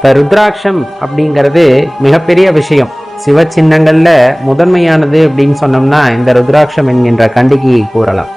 இப்போ ருத்ராட்சம் அப்படிங்கிறது மிகப்பெரிய விஷயம். சிவ சின்னங்களில் முதன்மையானது அப்படின்னு சொன்னோம்னா இந்த ருத்ராட்சம் என்கின்ற கண்டிகையை கூறலாம்.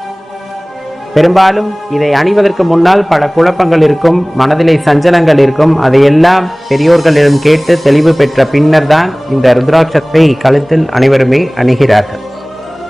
பெரும்பாலும் இதை அணிவதற்கு முன்னால் பல குழப்பங்கள் இருக்கும் மனதிலே சஞ்சலங்கள் இருக்கும். அதையெல்லாம் பெரியோர்களிடம் கேட்டு தெளிவு பெற்ற பின்னர் தான் இந்த ருத்ராட்சத்தை கழுத்தில் அனைவருமே அணுகிறார்கள்.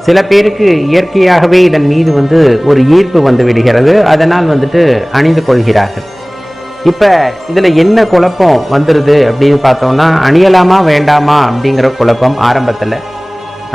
சில பேருக்கு இயற்கையாகவே இதன் மீது வந்து ஒரு ஈர்ப்பு வந்து விடுகிறது. அதனால் வந்துட்டு அணிந்து கொள்கிறார்கள். இப்போ இதில் என்ன குழப்பம் வந்துடுது அப்படின்னு பார்த்தோம்னா அணியலாமா வேண்டாமா அப்படிங்கிற குழப்பம் ஆரம்பத்தில்.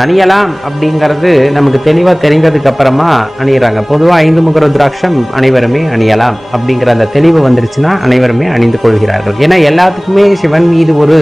அணியலாம் அப்படிங்கிறது நமக்கு தெளிவாக தெரிஞ்சதுக்கு அப்புறமா அணியிறாங்க. பொதுவாக ஐந்து முகர திராட்சம் அனைவருமே அணியலாம் அப்படிங்கிற அந்த தெளிவு வந்துருச்சுன்னா அனைவருமே அணிந்து கொள்கிறார்கள். ஏன்னா எல்லாத்துக்குமே சிவன் மீது ஒரு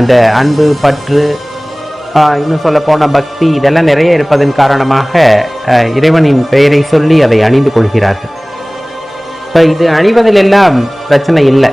அந்த அன்பு பற்று இன்னும் சொல்ல போன பக்தி இதெல்லாம் நிறைய இருப்பதன் காரணமாக இறைவனின் பெயரை சொல்லி அதை அணிந்து கொள்கிறார்கள். இப்போ இது அணிவதில் எல்லாம் பிரச்சனை இல்லை.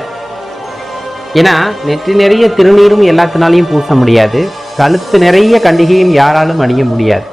ஏன்னா நெற்றி நிறைய திருநீரும் எல்லாத்தினாலையும் பூச முடியாது. கழுத்து நிறைய கண்டிகையும் யாராலும் அணிய முடியாது.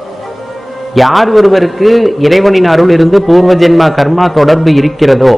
யார் ஒருவருக்கு இறைவனின் அருள் இருந்து பூர்வ ஜென்மா கர்மா தொடர்பு இருக்கிறதோ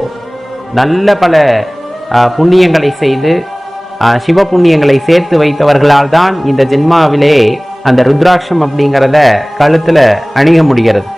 நல்ல பல புண்ணியங்களை செய்து சிவ புண்ணியங்களை சேர்த்து வைத்தவர்களால் தான் இந்த ஜென்மாவிலே அந்த ருத்ராட்சம் அப்படிங்கிறத கழுத்தில் அணிய முடிகிறது.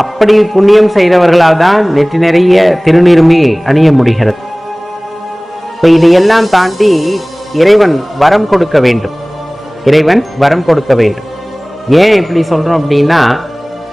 அப்படி புண்ணியம் செய்தவர்களால் தான் நெற்றி நிறைய திருநீருமே அணிய முடிகிறது. இப்போ இதையெல்லாம் தாண்டி இறைவன் வரம் கொடுக்க வேண்டும். இறைவன் வரம் கொடுக்க வேண்டும். ஏன் இப்படி சொல்றோம் அப்படின்னா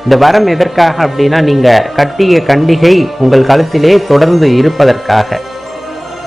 இந்த வரம் எதற்காக அப்படின்னா நீங்க கட்டிய கண்டிகை உங்கள் கழுத்திலே தொடர்ந்து இருப்பதற்காக.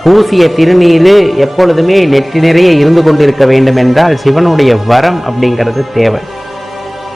பூசிய திருநீரு எப்பொழுதுமே நெற்றி நிறைய இருந்து கொண்டிருக்க வேண்டும் என்றால் சிவனுடைய வரம் அப்படிங்கிறது தேவை.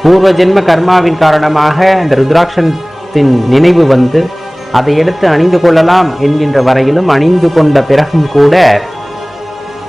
பூர்வ ஜென்ம கர்மாவின் காரணமாக இந்த ருத்ராட்சத்தின் நினைவு வந்து அதை எடுத்து அணிந்து கொள்ளலாம் என்கின்ற வரையிலும் அணிந்து கொண்ட பிறகும் கூட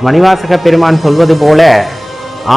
மணிவாசக பெருமான் சொல்வது போல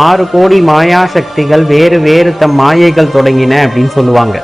ஆறு கோடி மாயா சக்திகள் வேறு வேறு தம் மாயைகள் தொடங்கின அப்படின்னு சொல்லுவாங்க.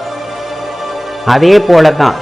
அதே போல தான்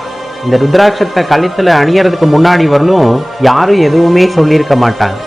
இந்த ருத்ராட்சத்தை கழுத்தில் அணியறதுக்கு முன்னாடி வரலும் யாரும் எதுவுமே சொல்லியிருக்க மாட்டாங்க.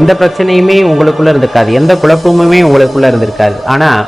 எந்த பிரச்சனையுமே உங்களுக்குள்ளே இருந்திருக்காது. எந்த குழப்பமுமே உங்களுக்குள்ளே இருந்திருக்காது. ஆனால்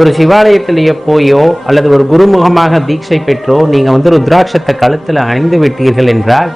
ஒரு சிவாலயத்திலேயே போயோ அல்லது ஒரு குருமுகமாக தீட்சை பெற்றோ நீங்கள் வந்து ருத்ராட்சத்தை கழுத்தில் அணிந்து விட்டீர்கள் என்றால்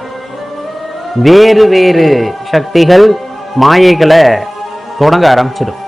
வேறு வேறு சக்திகள் மாயைகளை தொடங்க ஆரம்பிச்சிடும்.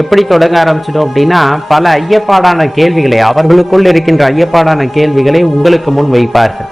எப்படி தொடங்க ஆரம்பிச்சிடும் அப்படின்னா பல ஐயப்பாடான கேள்விகளை அவர்களுக்குள் இருக்கின்ற ஐயப்பாடான கேள்விகளை உங்களுக்கு முன் வைப்பார்கள்.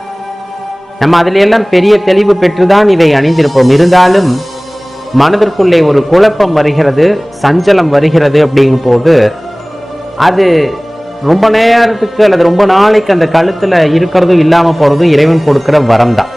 நம்ம அதிலெல்லாம் பெரிய தெளிவு பெற்றுதான் இதை அணிந்திருப்போம். இருந்தாலும் மனதிற்குள்ளே ஒரு குழப்பம் வருகிறது சஞ்சலம் வருகிறது அப்படிங்கும் போது அது ரொம்ப நேரத்துக்கு அல்லது ரொம்ப நாளைக்கு அந்த கழுத்துல இருக்கிறதும் இல்லாம போறதும் இறைவன் கொடுக்கிற வரம் தான்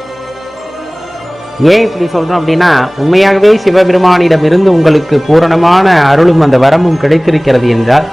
ஏன் இப்படி சொல்றோம் அப்படின்னா உண்மையாகவே சிவபெருமானிடம் இருந்து உங்களுக்கு பூரணமான அருளும் அந்த வரமும் கிடைத்திருக்கிறது என்றால்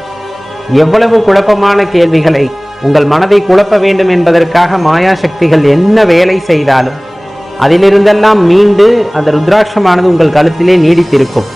எவ்வளவு குழப்பமான கேள்விகளை உங்கள் மனதை குழப்ப வேண்டும் என்பதற்காக மாயா சக்திகள் என்ன வேலை செய்தாலும் அதிலிருந்தெல்லாம் மீண்டு அந்த ருத்ராட்சமானது உங்கள் கழுத்திலே நீடித்திருக்கும்.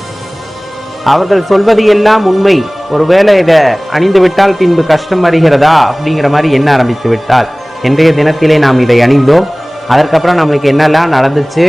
அவர்கள் சொல்வது எல்லாம் உண்மை. ஒருவேளை இதை அணிந்து விட்டால் பின்பு கஷ்டம் வருகிறதா? அப்படிங்கிற மாதிரி எண்ண ஆரம்பித்து விட்டால்? இன்றைய தினத்திலே நாம் இதை அணிந்தோம். அதற்கப்புறம் நம்மளுக்கு என்னெல்லாம் நடந்துச்சு?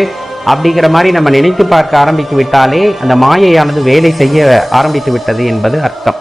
அப்படிங்கிற மாதிரி நம்ம நினைத்து பார்க்க ஆரம்பித்து விட்டாலே அந்த மாயையானது வேலை செய்ய ஆரம்பித்து விட்டது என்பது அர்த்தம்.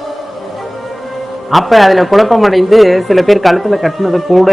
அப்போ அதில் குழப்பமடைந்து சில பேர் கழுத்தில் கட்டினது கூட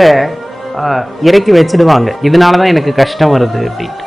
இறக்கி வச்சிடுவாங்க. இதனாலதான் எனக்கு கஷ்டம் வருது அப்படின்ட்டு.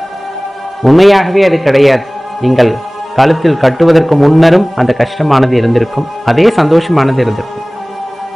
உண்மையாகவே அது கிடையாது. நீங்கள் கழுத்தில் கட்டுவதற்கு முன்னரும் அந்த கஷ்டமானது இருந்திருக்கும். அதே சந்தோஷமானது இருந்திருக்கும்.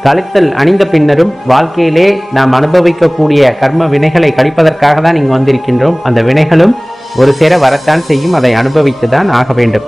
கழுத்தில் அணிந்த பின்னரும் வாழ்க்கையிலே நாம் அனுபவிக்கக்கூடிய கர்ம வினைகளை கழிப்பதற்காக தான் இங்கு வந்திருக்கின்றோம். அந்த வினைகளும் ஒரு சேர வரத்தான் செய்யும். அதை அனுபவித்து தான் ஆக வேண்டும்.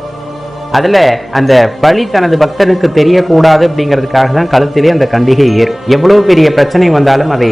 அதுல அந்த பழி தனது பக்தனுக்கு தெரியக்கூடாது அப்படிங்கிறதுக்காக தான் கழுத்திலே அந்த கண்டிகை ஏறும் எவ்வளவு பெரிய பிரச்சனை வந்தாலும் அதை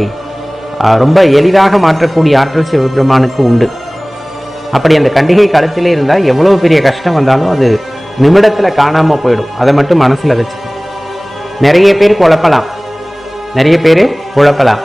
ரொம்ப எளிதாக மாற்றக்கூடிய ஆற்றல் சிவபெருமானுக்கு உண்டு. அப்படி அந்த கண்டிகை கழுத்திலே இருந்தால் எவ்வளோ பெரிய கஷ்டம் வந்தாலும் அது நிமிடத்தில் காணாமல் போயிடும். அதை மட்டும் மனசில் வச்சுக்கணும். நிறைய பேர் குழப்பலாம். நிறைய பேர் குழப்பலாம்.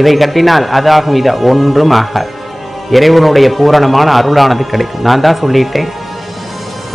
இதை கட்டினால் அதாகும் இதை? ஒன்றும் ஆகாது. இறைவனுடைய பூரணமான அருளானது கிடைக்கும். நான் தான் சொல்லிட்டேன்.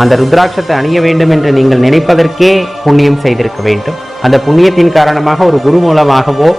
அந்த ருத்ராட்சத்தை அணிய வேண்டும் என்று நீங்கள் நினைப்பதற்கே புண்ணியம் செய்திருக்க வேண்டும். அந்த புண்ணியத்தின் காரணமாக ஒரு குரு மூலமாகவோ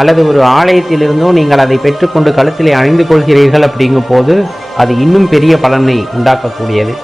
அல்லது ஒரு ஆலயத்திலிருந்தோ நீங்கள் அதை பெற்றுக்கொண்டு கழுத்திலே அணிந்து கொள்கிறீர்கள் அப்படிங்கும் போது அது இன்னும் பெரிய பலனை உண்டாக்கக்கூடியது.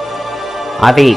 அதை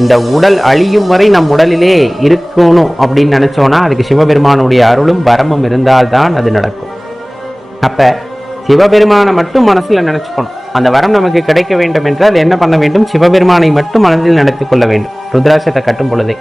இந்த உடல் அழியும் வரை நம் உடலிலே இருக்கணும் அப்படின்னு நினச்சோன்னா அதுக்கு சிவபெருமானுடைய அருளும் வரமும் இருந்தால்தான் அது நடக்கும். அப்ப சிவபெருமானை மட்டும் மனசுல நினைச்சுக்கணும். அந்த வரம் நமக்கு கிடைக்க வேண்டும் என்றால் என்ன பண்ண வேண்டும்? சிவபெருமானை மட்டும் மனதில் நடத்தி கொள்ள வேண்டும். ருத்ராட்சத்தை கட்டும் பொழுதே.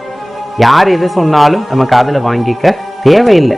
யார் எது சொன்னாலும் நம்ம காதுல வாங்கிக்க தேவையில்லை.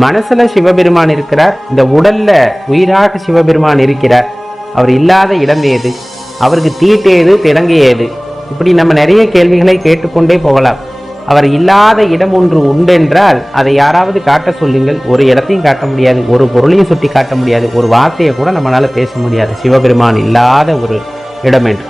மனசுல சிவபெருமான் இருக்கிறார். இந்த உடல்ல உயிராக சிவபெருமான் இருக்கிறார். அவர் இல்லாத இடம் ஏது? அவருக்கு தீட்டு ஏது திடங்கு ஏது இப்படி நம்ம நிறைய கேள்விகளை கேட்டுக்கொண்டே போகலாம். அவர் இல்லாத இடம் ஒன்று உண்டென்றால் அதை யாராவது காட்ட சொல்லுங்கள். ஒரு இடத்தையும் காட்ட முடியாது ஒரு பொருளையும் சுட்டி காட்ட முடியாது ஒரு வார்த்தையை கூட நம்மளால பேச முடியாது. சிவபெருமான் இல்லாத ஒரு இடம் என்று.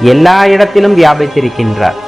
எல்லா இடத்திலும் வியாபித்திருக்கின்றார்.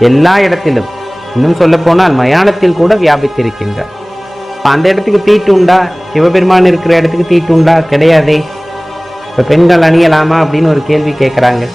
எல்லா இடத்திலும். இன்னும் சொல்ல போனால் மயானத்தில் கூட வியாபித்திருக்கின்றார். அந்த இடத்துக்கு தீட்டு உண்டா? சிவபெருமான் இருக்கிற இடத்துக்கு தீட்டு உண்டா? கிடையாதே. இப்ப பெண்கள் அணியலாமா அப்படின்னு ஒரு கேள்வி கேட்குறாங்க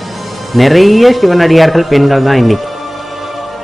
நிறைய சிவனடியார்கள் பெண்கள் தான் இன்னைக்கு.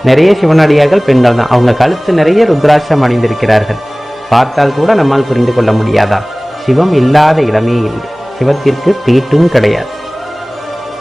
நிறைய சிவனடியார்கள் பெண்கள் தான். அவங்க கழுத்து நிறைய ருத்ராட்சம் அணிந்திருக்கிறார்கள். பார்த்தால் கூட நம்மால் புரிந்து கொள்ள முடியாதா? சிவம் இல்லாத இடமே இல்லை. சிவத்திற்கு தீட்டும் கிடையாது.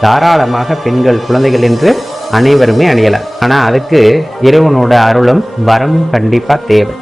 தாராளமாக பெண்கள் குழந்தைகள் என்று அனைவருமே அணியலாம். ஆனா அதுக்கு இறைவனோட அருளும் வரமும் கண்டிப்பா தேவை.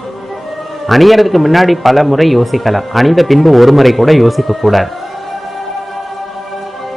அணியறதுக்கு முன்னாடி பல முறை யோசிக்கலாம். அணிந்த பின்பு ஒரு முறை கூட யோசிக்கக்கூடாது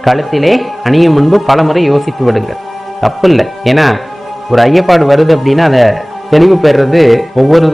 கழுத்திலே அணியும் முன்பு பல முறை யோசித்து விடுங்கள். தப்பு இல்லை ஏன்னா ஒரு ஐயப்பாடு வருது அப்படின்னா அதை தெளிவு பெறுறது ஒவ்வொரு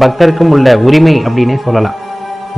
பக்தருக்கும் உள்ள உரிமை அப்படின்னே சொல்லலாம்.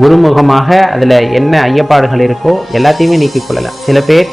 குருமுகமாக அதில் என்ன ஐயப்பாடுகள் இருக்கோ எல்லாத்தையுமே நீக்கிக் கொள்ளலாம். சில பேர்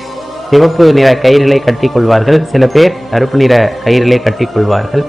சிவப்பு நிற கயிறுகளை கட்டி கொள்வார்கள். சில பேர் கருப்பு நிற கயிறுகளை கட்டிக் கொள்வார்கள்.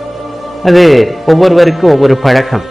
அது ஒவ்வொருவருக்கும் ஒவ்வொரு பழக்கம்.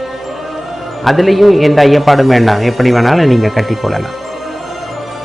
அதுலேயும் எந்த ஐயப்பாடும் வேண்டாம். எப்படி வேணாலும் நீங்கள் கட்டிக்கொள்ளலாம்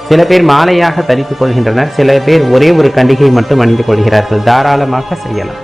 சில பேர் மாலையாக தரித்துக் கொள்கின்றனர் சில பேர் ஒரே ஒரு கண்டிகை மட்டும் அணிந்து கொள்கிறார்கள். தாராளமாக செய்யலாம்.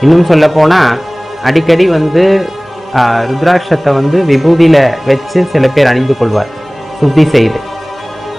இன்னும் சொல்ல போனா அடிக்கடி வந்து ஆஹ், ருத்ராட்சத்தை வந்து விபூதியில் வச்சு சில பேர் அணிந்து கொள்வார். சுத்தி செய்து.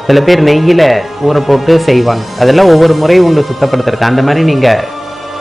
சில பேர் நெய்யில ஊற போட்டு செய்வாங்க. அதெல்லாம் ஒவ்வொரு முறை உண்டு சுத்தப்படுத்துறதுக்கு. அந்த மாதிரி நீங்க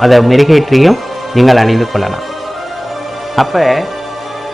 அதை மெருகேற்றியும் நீங்கள் அணிந்து கொள்ளலாம். அப்ப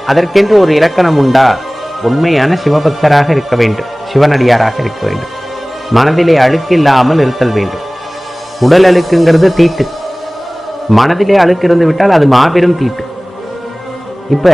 அதற்கென்று ஒரு இலக்கணம் உண்டா? உண்மையான சிவபக்தராக இருக்க வேண்டும். சிவனடியாராக இருக்க வேண்டும். மனதிலே அழுக்கு இல்லாமல் இருத்தல் வேண்டும். உடல் அழுக்குங்கிறது தீட்டு. மனதிலே அழுக்கு இருந்து விட்டால் அது மாபெரும் தீட்டு. இப்ப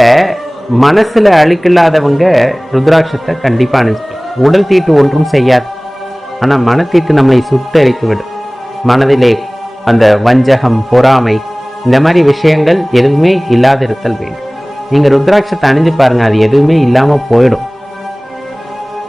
மனசுல அழுக்கில்லாதவங்க ருத்ராட்சத்தை கண்டிப்பாக அணிஞ்சுக்கலாம் உடல் தீட்டு ஒன்றும் செய்யாது. ஆனா மனத்தீட்டு நம்மளை சுட்டரித்து விடும். மனதிலே அந்த வஞ்சகம் பொறாமை இந்த மாதிரி விஷயங்கள் எதுவுமே இல்லாதிருத்தல் வேண்டும். நீங்க ருத்ராட்சத்தை அணிஞ்சு பாருங்க அது எதுவுமே இல்லாம போயிடும்.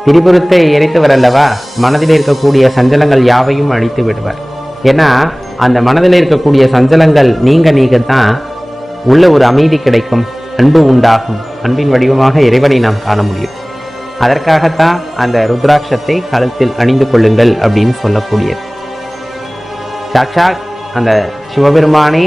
திரிபுரத்தை இறைத்தவர் அல்லவா மனதில் இருக்கக்கூடிய சஞ்சலங்கள் யாவையும் அழித்து விடுவார். ஏன்னா அந்த மனதில் இருக்கக்கூடிய சஞ்சலங்கள் நீங்க நீங்க தான் உள்ள ஒரு அமைதி கிடைக்கும் அன்பு உண்டாகும் அன்பின் வடிவமாக இறைவனை நாம் காண முடியும். அதற்காகத்தான் அந்த ருத்ராட்சத்தை கழுத்தில் அணிந்து கொள்ளுங்கள் அப்படின்னு சொல்லக்கூடியது. சாட்சாத் அந்த சிவபெருமானே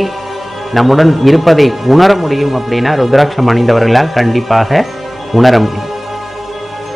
நம்முடன் இருப்பதை உணர முடியும் அப்படின்னா ருத்ராட்சம் அணிந்தவர்களால் கண்டிப்பாக உணர முடியும்.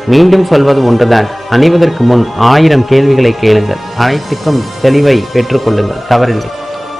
மீண்டும் சொல்வது ஒன்றுதான். அணிவதற்கு முன் ஆயிரம் கேள்விகளை கேளுங்கள். அனைத்துக்கும் தெளிவை பெற்றுக்கொள்ளுங்கள் தவறில்லை.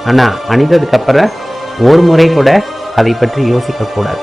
ஆனா அணிந்ததுக்கு அப்புறம் ஒரு முறை கூட அதை பற்றி யோசிக்க கூடாது.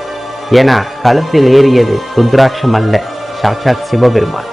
ஏன்னா கழுத்தில் ஏறியது ருத்ராட்சம் அல்ல. சாட்சாத் சிவபெருமான்.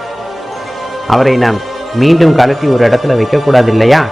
அவரை நாம் மீண்டும் கலட்டி ஒரு இடத்துல வைக்கக்கூடாது இல்லையா?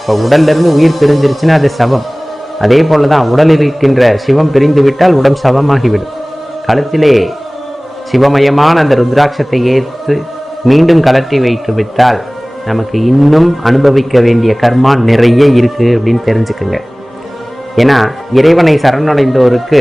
இப்போ உடல்ல இருந்து உயிர் பிரிஞ்சிருச்சுன்னா அது சவம். அதே போல தான் உடலில் இருக்கின்ற சிவம் பிரிந்துவிட்டால் உடம் சவமாகிவிடும் கழுத்திலே சிவமயமான அந்த ருத்ராட்சத்தை ஏற்று மீண்டும் கலட்டி வைத்து விட்டால் நமக்கு இன்னும் அனுபவிக்க வேண்டிய கர்மா நிறைய இருக்குது அப்படின்னு தெரிஞ்சுக்குங்க. ஏன்னா இறைவனை சரணடைந்தோருக்கு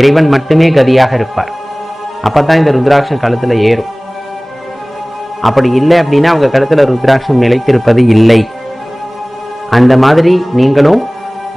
இறைவன் மட்டுமே கதியாக இருப்பார். அப்போ தான் இந்த ருத்ராட்சம் கழுத்தில் ஏறும். அப்படி இல்லை அப்படின்னா அவங்க கழுத்தில் ருத்ராட்சம் நிலைத்திருப்பது இல்லை. அந்த மாதிரி நீங்களும்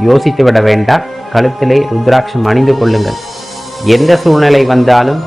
யோசித்து விட வேண்டாம். கழுத்திலே ருத்ராட்சம் அணிந்து கொள்ளுங்கள். எந்த சூழ்நிலை வந்தாலும்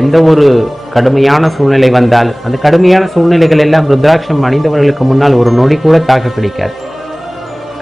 எந்த ஒரு கடுமையான சூழ்நிலை வந்தாலும் அந்த கடுமையான சூழ்நிலைகள் எல்லாம் ருத்ராட்சம் அணிந்தவர்களுக்கு முன்னால் ஒரு நொடி கூட தாக்கு பிடிக்காது.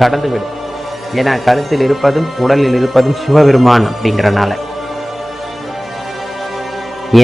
கடந்து விடும் ஏன்னா கழுத்தில் இருப்பதும் உடலில் இருப்பதும் சிவபெருமான் அப்படிங்கிறனால.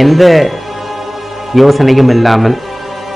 எந்த யோசனையும் இல்லாமல்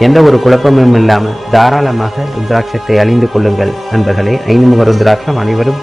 எந்த ஒரு குழப்பமும் இல்லாமல் தாராளமாக ருத்ராட்சத்தை அழிந்து கொள்ளுங்கள். நண்பர்களே ஐந்துமுக ருத்ராட்சம் அனைவரும்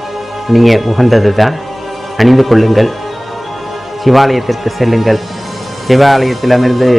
நீங்கள் உகந்தது தான் அணிந்து கொள்ளுங்கள். சிவாலயத்திற்கு செல்லுங்கள். சிவாலயத்திலிருந்து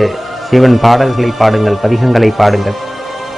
சிவன் பாடல்களை பாடுங்கள் பதிகங்களை பாடுங்கள்.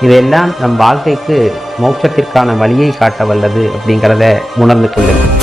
இதெல்லாம் நம் வாழ்க்கைக்கு மோட்சத்திற்கான வழியை காட்ட வல்லது அப்படிங்கிறத உணர்ந்து கொள்ளுங்கள்.